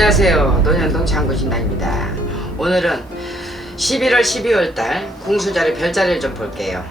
안녕하세요. 논현동 장구신당입니다. 오늘은 11월 12월 달 공수자리 별자리를 좀 볼게요.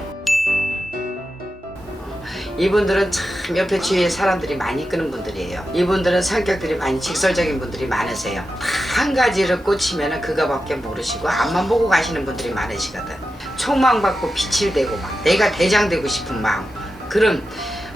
이분들은 참 옆에 주위에 사람들이 많이 끄는 분들이에요. 이분들은 성격들이 많이 직설적인 분들이 많으세요. 한 가지를 꽂히면 그거밖에 모르시고 앞만 보고 가시는 분들이 많으시거든. 총망 받고 빛을 대고 막 내가 대장 되고 싶은 마음 그런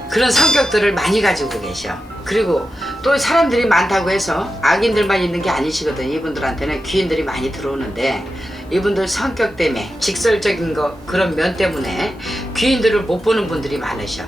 그런 성격들을 많이 가지고 계셔. 그리고 또 사람들이 많다고 해서 악인들만 있는 게 아니시거든. 이분들한테는 귀인들이 많이 들어오는데 이분들 성격 때문에 직설적인 거 그런 면 때문에 귀인들을 못 보는 분들이 많으셔.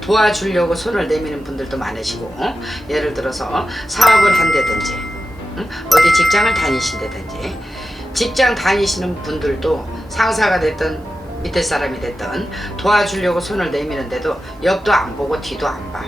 도와주려고 손을 내미는 분들도 많으시고 어? 예를 들어서 사업을 한다든지 응? 어디 직장을 다니신다든지 직장 다니시는 분들도 상사가 됐든 밑에 사람이 됐든 도와주려고 손을 내미는데도 옆도 안 보고 뒤도 안 봐.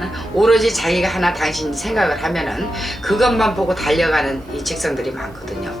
응? 오로지 자기가 하나 당신 생각을 하면은 그것만 보고 달려가는 이 직성들이 많거든요.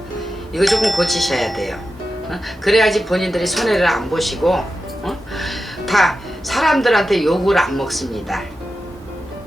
이거 조금 고치셔야 돼요. 응? 그래야지 본인들이 손해를 안 보시고 응? 다 사람들한테 욕을 안 먹습니다.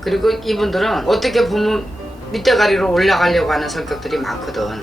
그리고 이분들은 어떻게 보면 밑대가리로 올라가려고 하는 성격들이 많거든.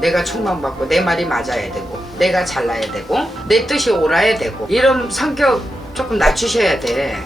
내가 총망받고 내 말이 맞아야 되고 내가 잘나야 되고 내 뜻이 옳아야 되고 이런 성격 조금 낮추셔야 돼.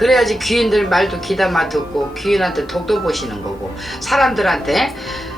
그래야지 귀인들 말도 귀담아 듣고 귀인한테 독도 보시는 거고 사람들한테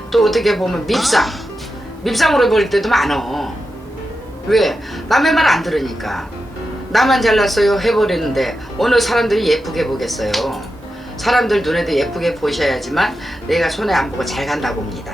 또 어떻게 보면 밉상 밉상으로 볼 때도 많어. 왜? 남의 말 안 들으니까. 나만 잘났어요 해버리는데 어느 사람들이 예쁘게 보겠어요. 사람들 눈에도 예쁘게 보셔야지만 내가 손에 안 보고 잘 간다고 봅니다.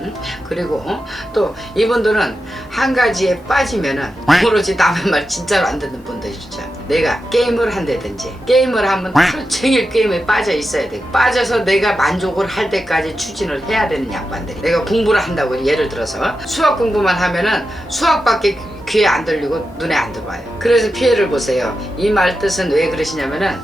응? 그리고 어? 또 이분들은 한 가지에 빠지면은 오로지 남의 말 진짜로 안 듣는 분들 있죠. 내가 게임을 한다든지 게임을 하면 하루 종일 게임에 빠져 있어야 돼. 빠져서 내가 만족을 할 때까지 추진을 해야 되는 양반들이. 내가 공부를 한다고 예를 들어서 수학 공부만 하면은 수학밖에 귀에 안 들리고 눈에 안 들어와요. 그래서 피해를 보세요. 이 말 뜻은 왜 그러시냐면은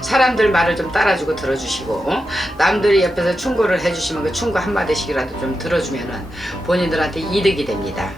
사람들 말을 좀 따라주고 들어주시고 어? 남들이 옆에서 충고를 해주시면 그 충고 한 마디씩이라도 좀 들어주면은 본인들한테 이득이 됩니다.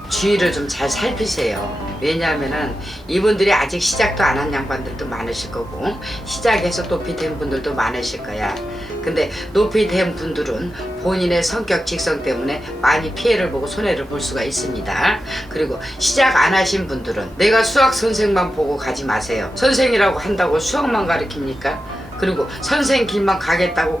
주의를 좀 잘 살피세요. 왜냐하면은 이분들이 아직 시작도 안 한 양반들도 많으실 거고 시작해서 높이 된 분들도 많으실 거야. 근데 높이 된 분들은 본인의 성격 직성 때문에 많이 피해를 보고 손해를 볼 수가 있습니다. 그리고 시작 안 하신 분들은 내가 수학 선생만 보고 가지 마세요. 선생이라고 한다고 수학만 가르칩니까? 그리고 선생 길만 가겠다고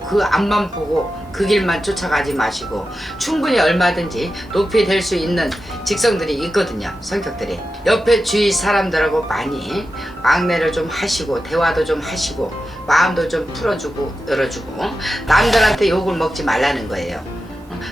그 앞만 보고 그 길만 쫓아가지 마시고 충분히 얼마든지 높이 될 수 있는 직성들이 있거든요 성격들이. 옆에 주위 사람들하고 많이 막내를 좀 하시고 대화도 좀 하시고 마음도 좀 풀어주고 열어주고 남들한테 욕을 먹지 말라는 거예요.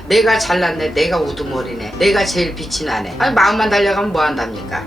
내가 잘났네 내가 우두머리네 내가 제일 빛이 나네. 아니 마음만 달려가면 뭐 한답니까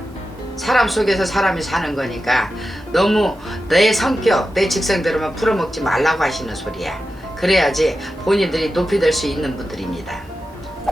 사람 속에서 사람이 사는 거니까 너무 내 성격, 내 직성대로만 풀어먹지 말라고 하시는 소리야. 그래야지 본인들이 높이 될 수 있는 분들입니다.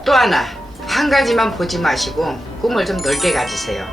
또 하나, 한 가지만 보지 마시고 꿈을 좀 넓게 가지세요.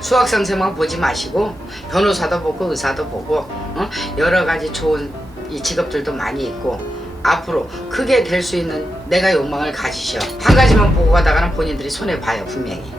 수학 선생만 보지 마시고 변호사도 보고 의사도 보고 어? 여러 가지 좋은 이 직업들도 많이 있고 앞으로 크게 될 수 있는 내가 욕망을 가지셔. 한 가지만 보고 가다가는 본인들이 손해 봐요 분명히.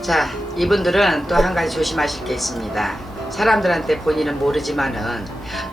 자, 이분들은 또 한 가지 조심하실 게 있습니다. 사람들한테 본인은 모르지만은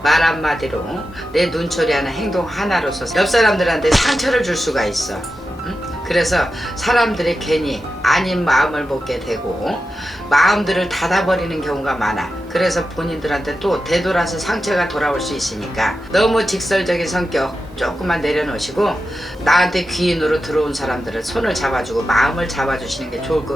말 한마디로 내 눈초리하는 행동 하나로서 옆 사람들한테 상처를 줄 수가 있어. 응? 그래서 사람들이 괜히 아닌 마음을 먹게 되고 마음들을 닫아버리는 경우가 많아. 그래서 본인들한테 또 되돌아서 상처가 돌아올 수 있으니까 너무 직설적인 성격 조금만 내려놓으시고 나한테 귀인으로 들어온 사람들을 손을 잡아주고 마음을 잡아주시는 게 좋을 것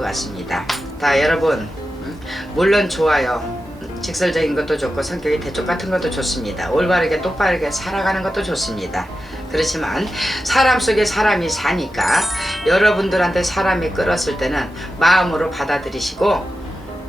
같습니다. 다 여러분 음, 물론 좋아요. 음, 직설적인 것도 좋고 성격이 대쪽 같은 것도 좋습니다. 올바르게 똑바르게 살아가는 것도 좋습니다. 그렇지만 사람 속에 사람이 사니까 여러분들한테 사람이 끌었을 때는 마음으로 받아들이시고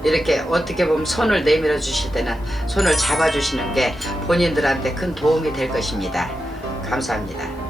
이렇게 어떻게 보면 손을 내밀어 주실 때는 손을 잡아 주시는 게 본인들한테 큰 도움이 될 것입니다. 감사합니다.